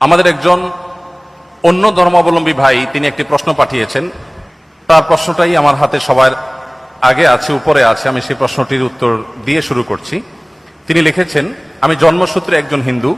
আমাদের একজন অন্য ধর্মাবলম্বী ভাই, তিনি একটি প্রশ্ন পাঠিয়েছেন। তার প্রশ্নটাই আমার হাতে সবার আগে আছে, উপরে আছে, আমি সেই প্রশ্নটির উত্তর দিয়ে শুরু করছি। তিনি লিখেছেন, আমি জন্মসূত্রে একজন হিন্দু।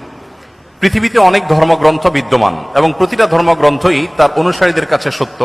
পৃথিবীতে অনেক ধর্মগ্রন্থ বিদ্যমান এবং প্রতিটা ধর্মগ্রন্থই তার অনুসারীদের কাছে সত্য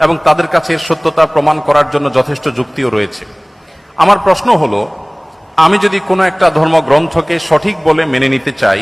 এবং তাদের কাছে সত্যতা প্রমাণ করার জন্য যথেষ্ট যুক্তিও রয়েছে। আমার প্রশ্ন হলো, আমি যদি কোনো একটা ধর্মগ্রন্থকে সঠিক বলে মেনে নিতে চাই,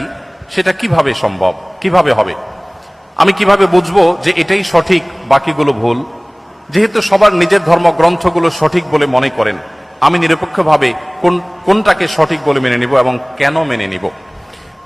সেটা কীভাবে সম্ভব? কীভাবে হবে? আমি কীভাবে বুঝব যে এটাই সঠিক, বাকিগুলো ভুল? যেহেতু সবার নিজের ধর্মগ্রন্থগুলো সঠিক বলে মনে করেন, আমি নিরপেক্ষভাবে কোন, কোনটাকে সঠিক বলে মেনে নিব এবং কেন মেনে নিব?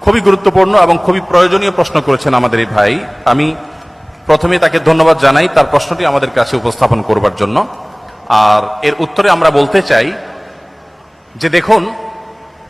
খুবই গুরুত্বপূর্ণ এবং খুবই প্রয়োজনীয় প্রশ্ন করেছেন আমাদের এই ভাই। আমি প্রথমে তাকে ধন্যবাদ জানাই তার প্রশ্নটি আমাদের কাছে উপস্থাপন করবার জন্য। আর এর উত্তরে আমরা বলতে চাই যে দেখুন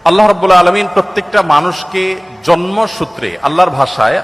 আল্লাহ রব্বুল্লাহ আলমিন প্রত্যেকটা মানুষকে জন্মসূত্রে আল্লাহর ভাষায়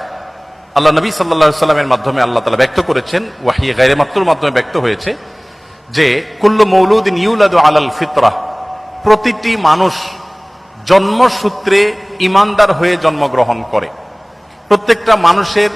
আল্লাহ নবী সাল্লা সাল্লামের মাধ্যমে আল্লাহ তালা ব্যক্ত করেছেন, ওয়াহি গাইরে মাত্রর মাধ্যমে ব্যক্ত হয়েছে যে, কুল্লু মৌলুদ্দিন ইউলাদু আলাল ফিতরাহ প্রতিটি মানুষ জন্মসূত্রে ইমানদার হয়ে জন্মগ্রহণ করে। প্রত্যেকটা মানুষের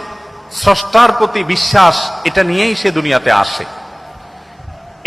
স্রষ্টার প্রতি বিশ্বাস, এটা নিয়েই সে দুনিয়াতে আসে।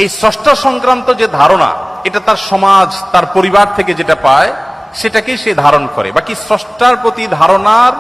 এই স্রষ্টা সংক্রান্ত যে ধারণা, এটা তার সমাজ, তার পরিবার থেকে যেটা পায় সেটাকেই সে ধারণ করে। বাকি স্রষ্টার প্রতি ধারণার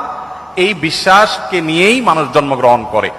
এই বিশ্বাসকে নিয়েই মানুষ জন্মগ্রহণ করে।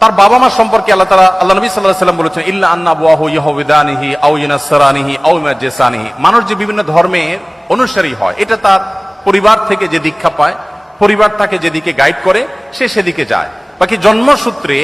তার বাবা মা সম্পর্কে আল্লাহ তালা আল্লাহ নবী সাল্লাহ সাল্লাম বলেছেন, ইল্লা আন্না বুয়াহু ইহবিদানিহি আউ ইনাসরানিহি আউ ইমাজেসানিহি মানুষ যে বিভিন্ন ধর্মের অনুসারী হয়, এটা তার পরিবার থেকে যে দীক্ষা পায়, পরিবার তাকে যেদিকে গাইড করে, সে সেদিকে যায়। বাকি জন্মসূত্রে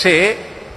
সে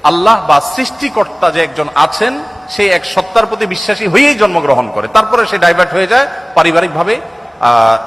আল্লাহ বা সৃষ্টিকর্তা যে একজন আছেন সে এক সত্তার প্রতি বিশ্বাসী হয়েই জন্মগ্রহণ করে। তারপরে সে ডাইভার্ট হয়ে যায় পারিবারিকভাবে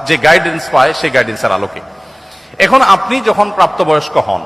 যে গাইডেন্স পায় সেই গাইডেন্সের আলোকে। এখন আপনি যখন প্রাপ্তবয়স্ক হন,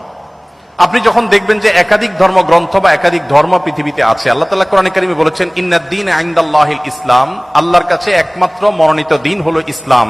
আপনি যখন দেখবেন যে একাধিক ধর্মগ্রন্থ বা একাধিক ধর্ম পৃথিবীতে আছে, আল্লাহ তালা কোরআন কারিমে বলেছেন ইন্নাদ্দিন আইন্দাল্লাহিল ইসলাম আল্লাহর কাছে একমাত্র মনোনীত দিন হলো ইসলাম।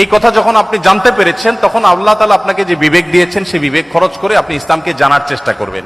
এই কথা যখন আপনি জানতে পেরেছেন, তখন আল্লাহ তালা আপনাকে যে বিবেক দিয়েছেন সেই বিবেক খরচ করে আপনি ইসলামকে জানার চেষ্টা করবেন।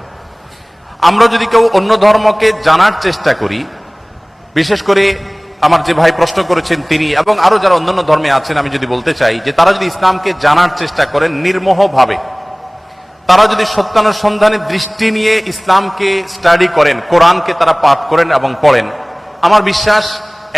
আমরা যদি কেউ অন্য ধর্মকে জানার চেষ্টা করি, বিশেষ করে আমার যে ভাই প্রশ্ন করেছেন তিনি এবং আরও যারা অন্যান্য ধর্মে আছেন, আমি যদি বলতে চাই যে তারা যদি ইসলামকে জানার চেষ্টা করেন নির্মোহভাবে, তারা যদি সত্যানুসন্ধানের দৃষ্টি নিয়ে ইসলামকে স্টাডি করেন, কোরআনকে তারা পাঠ করেন এবং পড়েন, আমার বিশ্বাস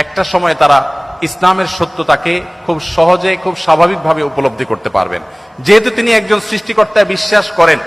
একটা সময় তারা ইসলামের সত্যতাকে খুব সহজে, খুব স্বাভাবিকভাবে উপলব্ধি করতে পারবেন। যেহেতু তিনি একজন সৃষ্টিকর্তায় বিশ্বাস করেন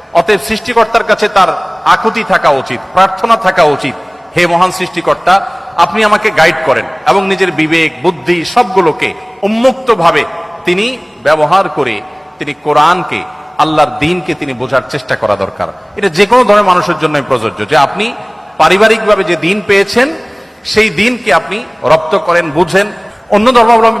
অতএব সৃষ্টিকর্তার কাছে তার আকুতি থাকা উচিত, প্রার্থনা থাকা উচিত। হে মহান সৃষ্টিকর্তা, আপনি আমাকে গাইড করেন এবং নিজের বিবেক, বুদ্ধি সবগুলোকে উন্মুক্তভাবে তিনি ব্যবহার করে তিনি কোরআনকে, আল্লাহর দিনকে তিনি বোঝার চেষ্টা করা দরকার। এটা যে কোনো ধরনের মানুষের জন্য প্রযোজ্য। যে আপনি পারিবারিকভাবে যে দিন পেয়েছেন, সেই দিনকে আপনি রপ্ত করেন, বুঝেন। অন্য ধর্মাবলম্বী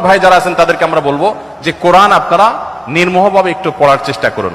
ভাই যারা আছেন, তাদেরকে আমরা বলব যে কোরআন আপনারা নির্মোহভাবে একটু পড়ার চেষ্টা করুন।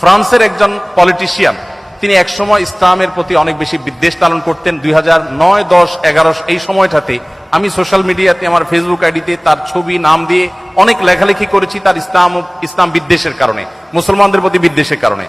ফ্রান্সের একজন পলিটিশিয়ান, তিনি একসময় ইসলামের প্রতি অনেক বেশি বিদ্বেষ পালন করতেন। দুই হাজার নয়, দশ, এগারো, এই সময়টাতে আমি সোশ্যাল মিডিয়াতে, আমার ফেসবুক আইডিতে তার ছবি, নাম দিয়ে অনেক লেখালেখি করেছি তার ইসলাম ইসলাম বিদ্বেষের কারণে, মুসলমানদের প্রতি বিদ্বেষের কারণে।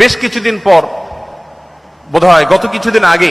বেশ কিছুদিন পর, বোধহয় গত কিছুদিন আগে,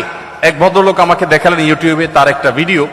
এক ভদ্রলোক আমাকে দেখালেন ইউটিউবে তার একটা ভিডিও।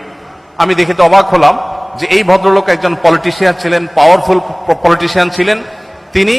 আমি দেখে তো অবাক হলাম যে এই ভদ্রলোক একজন পলিটিশিয়ান ছিলেন পাওয়ারফুল পলিটিশিয়ান ছিলেন। তিনি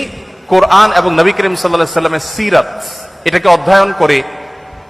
কোরআন এবং নবী করিম সাল্লা সাল্লামের সিরাত, এটাকে অধ্যয়ন করে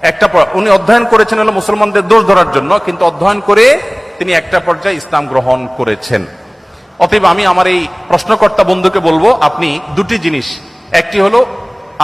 একটা উনি অধ্যয়ন করেছেন হলো মুসলমানদের দোষ ধরার জন্য, কিন্তু অধ্যয়ন করে তিনি একটা পর্যায়ে ইসলাম গ্রহণ করেছেন। অতএব আমি আমার এই প্রশ্নকর্তা বন্ধুকে বলব, আপনি দুটি জিনিস। একটি হলো,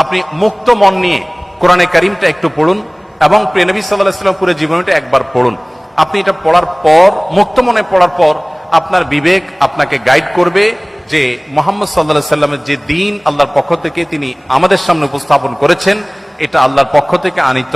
আপনি মুক্ত মন নিয়ে কোরআনে কারিমটা একটু পড়ুন এবং প্রেনবী সাল্লাহ সাল্লাম পুরো জীবনীটা একবার পড়ুন। আপনি এটা পড়ার পর, মুক্ত মনে পড়ার পর আপনার বিবেক আপনাকে গাইড করবে যে মোহাম্মদ সাল্লাহ সাল্লামের যে দিন আল্লাহর পক্ষ থেকে তিনি আমাদের সামনে উপস্থাপন করেছেন, এটা আল্লাহর পক্ষ থেকে আনিত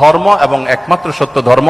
ধর্ম এবং একমাত্র সত্য ধর্ম।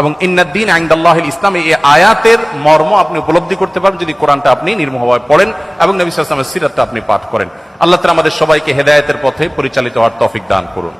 এবং ইন্নাদ্দিন আইন্দাল্লাহ ইসলাম এই আয়াতের মর্ম আপনি উপলব্ধি করতে পারেন যদি কোরআনটা আপনি নির্মভাবে পড়েন এবং নবী সাল্লামের সিরাতটা আপনি পাঠ করেন। আল্লাহ তালা আমাদের সবাইকে হেদায়েতের পথে পরিচালিত হওয়ার তফিক দান করুন।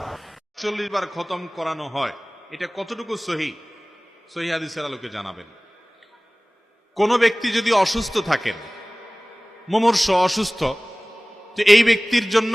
চল্লিশ বার খতম করানো হয়, এটা কতটুকু সহি? সহি হাদিসের আলোকে জানাবেন। কোন ব্যক্তি যদি অসুস্থ থাকেন মুমূর্ষ অসুস্থ, তো এই ব্যক্তির জন্য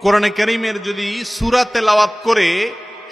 কোরআনে করিমের যদি সুরা তেলাওয়াত করে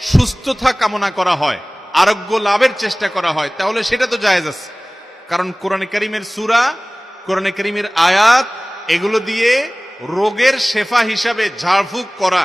সুস্থতা কামনা করা হয়, আরোগ্য লাভের চেষ্টা করা হয়, তাহলে সেটা তো জায়েজ আছে। কারণ কোরআনে করিমের সুরা, কোরআনে করিমের আয়াত, এগুলো দিয়ে রোগের শেফা হিসাবে ঝাড়ফুঁক করা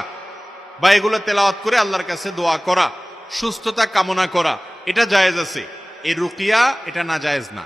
বা এগুলো তেলাওয়াত করে আল্লাহর কাছে দোয়া করা, সুস্থতা কামনা করা, এটা জায়েজ আছে। এই রুকিয়া এটা না জায়েজ না।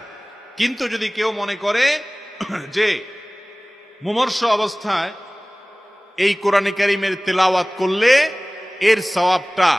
কিন্তু যদি কেউ মনে করে যে মুমর্ষ অবস্থায় এই কোরআনে কারিমের তেলাওয়াত করলে এর সওয়াবটা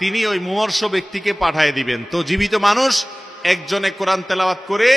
তিনি ওই মুমর্ষ ব্যক্তিকে পাঠিয়ে দিবেন। তো জীবিত মানুষ একজনে কোরআন তেলাওয়াত করে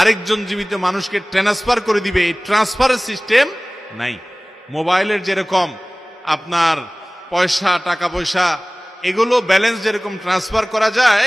আরেকজন জীবিত মানুষকে ট্রান্সফার করে দিবে। এই ট্রান্সফারের সিস্টেম নাই। মোবাইলের যেরকম আপনার পয়সা, টাকা পয়সা, এগুলো ব্যালেন্স যেরকম ট্রান্সফার করা যায়,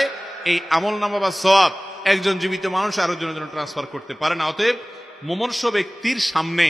এই আমল নামা বা সওয়াব একজন জীবিত মানুষ আরেকজনের জন্য ট্রান্সফার করতে পারে না। অতএব মুমর্ষ ব্যক্তির সামনে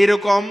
এইরকম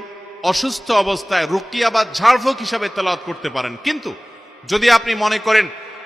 অসুস্থ অবস্থায় রুকিয়া বা ঝাড়ফুঁক হিসাবে তেলাওয়াত করতে পারেন। কিন্তু যদি আপনি মনে করেন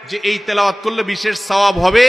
যে এই তেলাওয়াত করলে বিশেষ সওয়াব হবে,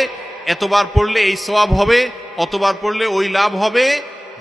এতবার পড়লে এই সওয়াব হবে, অতবার পড়লে ওই লাভ হবে,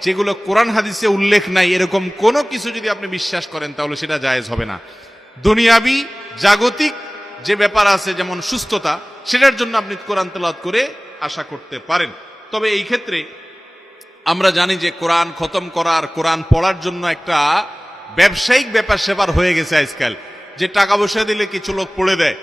যেগুলো কোরআন হাদিসে উল্লেখ নাই, এরকম কোনো কিছু যদি আপনি বিশ্বাস করেন, তাহলে সেটা জায়েজ হবে না। দুনিয়াবি জাগতিক যে ব্যাপার আছে, যেমন সুস্থতা, সেটার জন্য আপনি কোরআন তেলাওয়াত করে আশা করতে পারেন। তবে এই ক্ষেত্রে আমরা জানি যে কোরআন খতম করার, কোরআন পড়ার জন্য একটা ব্যবসায়িক ব্যাপার সেবার হয়ে গেছে আজকাল। যে টাকা পয়সা দিলে কিছু লোক পড়ে দেয়।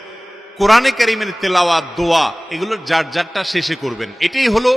কোরআনে কারিমের তেলাওয়াত, দোয়া, এগুলো যার যারটা শেষে করবেন। এটাই হলো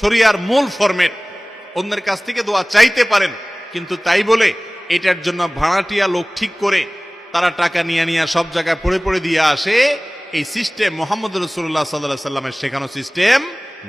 শরিয়ার মূল ফরম্যাট। অন্যের কাছ থেকে দোয়া চাইতে পারেন, কিন্তু তাই বলে এটার জন্য ভাড়াটিয়া লোক ঠিক করে তারা টাকা নিয়ে নিয়ে সব জায়গায় পড়ে পড়ে দিয়ে আসে। এই সিস্টেম মোহাম্মদ রসুল্লাহ সাল্লাহ সাল্লামের শেখানো সিস্টেম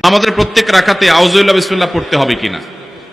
আমাদের প্রত্যেক রাখাতে আউজুল্লাহ বিসমিল্লাহ পড়তে হবে কিনা?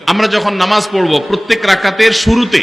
আমরা যখন নামাজ পড়ব, প্রত্যেক রাকাতের শুরুতে,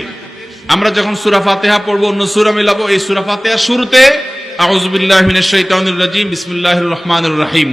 আমরা যখন সূরা পড়ব, অন্য সূরা মিলাবো, এই সূরা ফাতিহা শুরুতে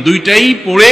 দুইটাই পড়ে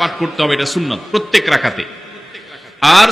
পাঠ হবে, এটা প্রত্যেক রাকাতে। আর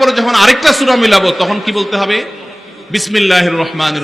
পরে যখন আরেকটা তখন কি বলতে হবে?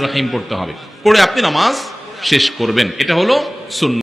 রহিম পড়তে হবে। পড়ে আপনি নামাজ শেষ করবেন, এটা হলো সুন্নাত।